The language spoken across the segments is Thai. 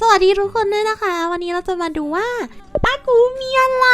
สวัสดีทุกคนด้วยนะคะ วันนี้เราจะมาดูว่าป้ากูมีอะไร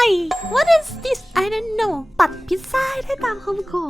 What is this I don't know ตัดพิซซ่าให้ได้ตามคำขอ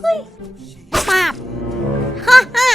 เฮ้ยปาบฮ่าฮ่า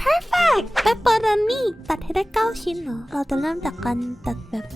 perfect pepperoni ตัดให้ได้ 9 ชิ้นเหรอ เราจะเริ่มจากการตัดแบบ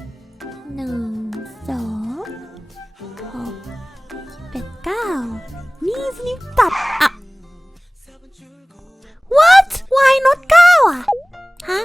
1 2 6 7 9นี่สนิปตัดอะ What why not 9อะ ฮะ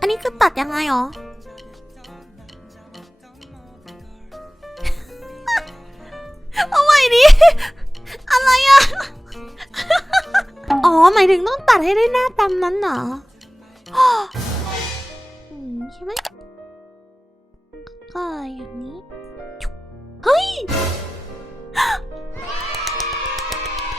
อันนี้คือตัดยังไงหรอเอาใหม่ดิอะไรอะ อ๋อ หมายถึงต้องตัดให้ได้หน้าตามนั้นเหรออืมใช่ไหมก็อย่างนี้ เฮ้ย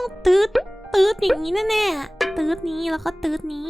ต้องตืดตืดอย่างนี้แน่ๆตืดนี้แล้วก็ตืดนี้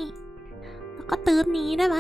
แล้วก็ตืดนี้ได้ไหม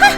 ฮะ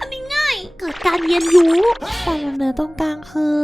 อันนี้ง่าย เกิดการเรียนรู้แต่เหนือตรงกลางคือ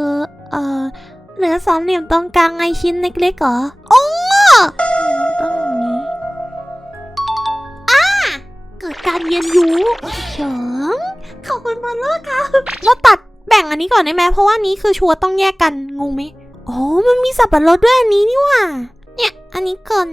เอ่อเหลือสามเหลี่ยมตรงกลางไอชิ้นเล็กๆเหรอโอ้ต้องอย่างนี้อ้าเกิดการเรียนรู้เฉิงขอบคุณมากเลยค่ะเราตัดแบ่งอันนี้ก่อนได้ไหมเพราะว่านี้คือชัวร์ต้องแยกกันงงไหม โอ๋อมันมีสับปะรดด้วยอันนี้นี่ว่า เนี่ย อันนี้ก่อน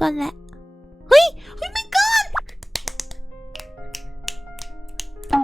ก่อนแหละ เฮ้ย เฮ้ยไม่ก่อน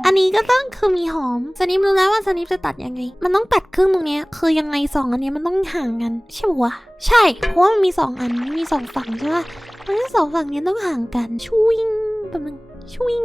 อันนี้ก็ต้องคือมีหอมสนิปรู้แล้วว่าสนิปจะตัดยังไง มันต้องตัดครึ่งตรงเนี้ย คือยังไงสองอันเนี้ยมันต้องห่างกัน ใช่ปะวะ ใช่ เพราะว่ามันมีสองอัน มีสองฝั่งใช่ปะมันสองฝั่งเนี้ยต้องห่างกัน ชูวิงแป๊บนึงชูวิง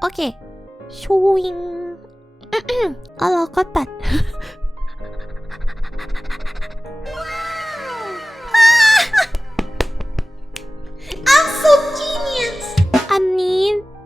โอเค ชูวิงแล้วเราก็ตัด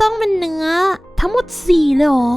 ต้องเป็นเนื้อ ทั้งหมดสี่เลยเหรอ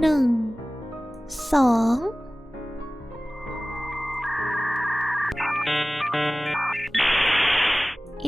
หนึ่งสอง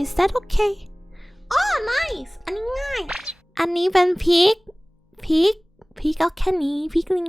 Is that okay? Oh nice อันนี้ง่าย อันนี้เป็นพริกพริกพริกเอาแค่นี้พริกลิง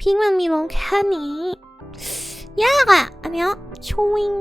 พริกมันมีลงแค่นี้ ยากอะ อันเนี้ยชวิง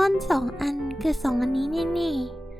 มอนสองอันคือสองอันนี้แน่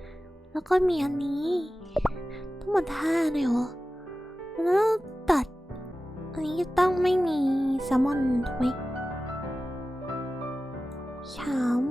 ๆแล้วก็มีอันนี้ทั้งหมดห้าเลยเหรอแล้วตัด อันนี้ต้องไม่มีแซลมอนถูกไหมฉาม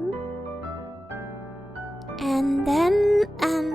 and then and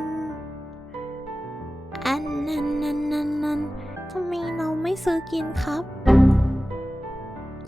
and and and and and ทำไมเราไม่ซื้อกินครับ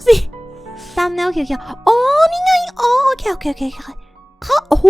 สิ ตามแนวเขียวๆอ๋อนี่ไงอ๋อโอเคโอเคโอเคโอเคเขาโอ้โห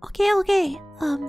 โอเคโอเค um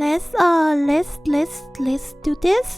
let's uh let's let's let's do this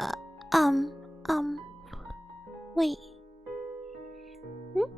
uh, um um wait hmm?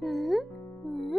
Hmm? Hmm?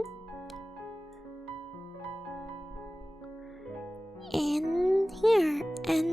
and here and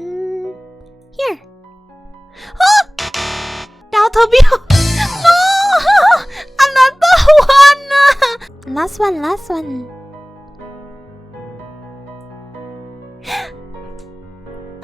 here ฮะดาวเทอร์เบียว last one last one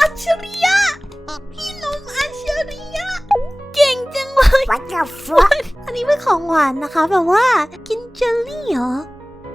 อัจฉริยะ พี่หนุ่มอัจฉริยะ เก่งจังเลย What the fuck อันนี้เป็นของหวานนะคะ แบบว่า กินเจลลี่เหรอ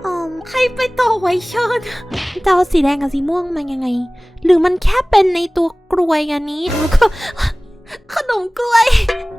อืมใครไปต่อไวเชิญจะเอาสีแดงกับสีม่วงมันยังไง หรือมันแค่เป็นในตัวกลวยอันนี้แล้วก็ขนมกล้วย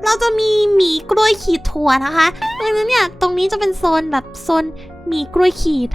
เราจะมีหมี่กล้วยขีดถั่วนะคะดังนั้นเนี่ย ตรงนี้จะเป็นโซนแบบโซนห มี่กล้วยขีด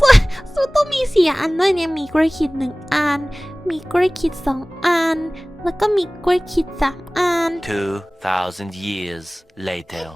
ส่วนส่วนต้องมีสี่อันด้วยเนี่ยหมีกล้วยขีดหนึ่งอันหมีกล้วยขีดสองอัน แล้วก็มีกล้วยขีดสามอัน 2,000 years later.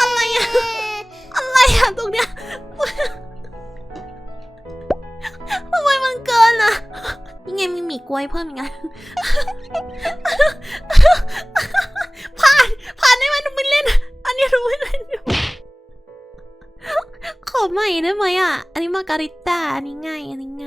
อะไรอะอะไรอะตรงเนี้ยทำไมมันเกินอะยังไงมีหมี่กล้วยเพิ่มอีกอัน ได้ไหมอะ อันนี้มาการิต้าอันนี้ง่ายอันนี้ไง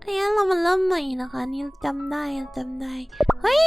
อันนี้เรามาเริ่มใหม่นะคะนี่จำได้จำได้ เฮ้ย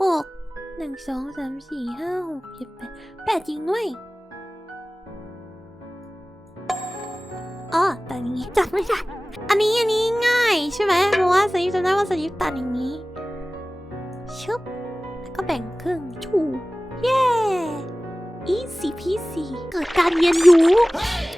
หกหนึ่งสองสามสี่ห้าหกเจ็ดแปดแปดจริงด้วยอ๋อตัดอย่างนี้จับไม่ได้ อันนี้อันนี้ง่ายใช่ไหมเพราะว่าสลิปจำได้ว่าสลิปตัดอย่างนี้ ชึบ แล้วก็แบ่งครึ่งชู เย้ easy peasy เกิดการเรียนรู้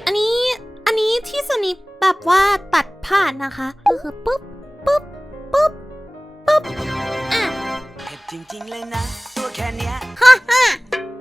อันนี้อันนี้ที่สนิปแบบว่าตัดผ่านนะคะก็คือปุ๊บปุ๊บปุ๊บปุ๊บอะเผ็ดจริงๆเลยนะ ตัวแค่เนี้ย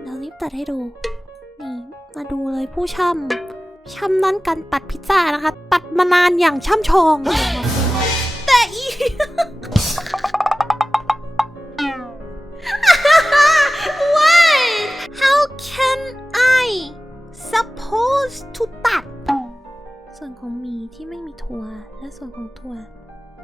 เรารีบตัดให้ดูนี่มาดูเลยผู้ช่ำช่ำด้านการตัดพิซซ่านะคะ ตัดมานานอย่างช่ำชอง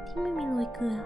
ที่ไม่มีโรยเกลือ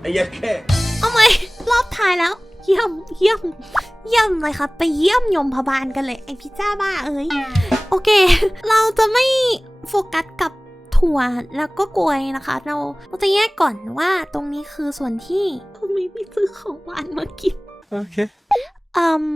ไอ้ยัดแค่เอาไหมรอบท้ายแล้ว เยี่ยมเยี่ยมเยี่ยมเลยครับ ไปเยี่ยมยมพบาลกันเลย ไอพิซซ่าบ้าเอ้ย โอเค เราจะไม่โฟกัสกับ ถั่วแล้วก็กล้วยนะคะ เราเราจะแยกก่อนว่าตรงนี้คือส่วนที่ทำไมไม่ซื้อของหวานมากินโอเคอืม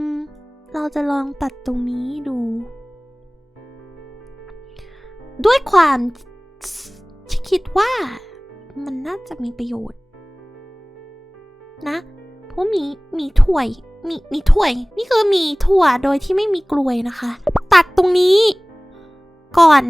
เราจะลองตัดตรงนี้ดู ด้วยความที่คิดว่า มันน่าจะมีประโยชน์ นะเพราะมีมีถ้วยมีมีถ้วย นี่คือมีถั่วโดยที่ไม่มีกลวยนะคะ ตัดตรงนี้ ก่อน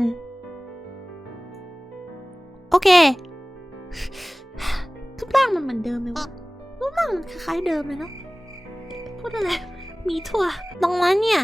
โอเครูปร่างมันเหมือนเดิมเลยวะรูปร่างมันคล้ายๆเดิมเลยเนาะพูดอะไรมีถั่ว ตรงนั้นเนี่ย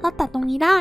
เราตัดตรงนี้ได้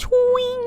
ช่วิง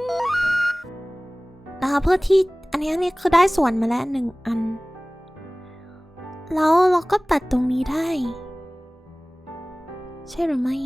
นะคะเพื่อที่อันนี้อันนี้คือได้ส่วนมาแล้วหนึ่งอัน แล้วเราก็ตัดตรงนี้ได้ ใช่หรือไม่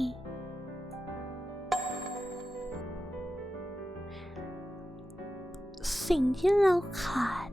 สิ่งที่เราขาด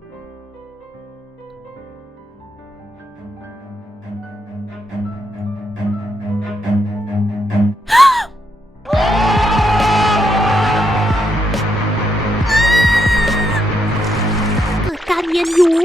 เกิดการเรียนรู้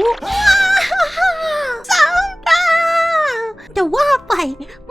สองดาแต่ว่าไป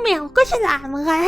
แมวก็ฉลาดเหมือนกัน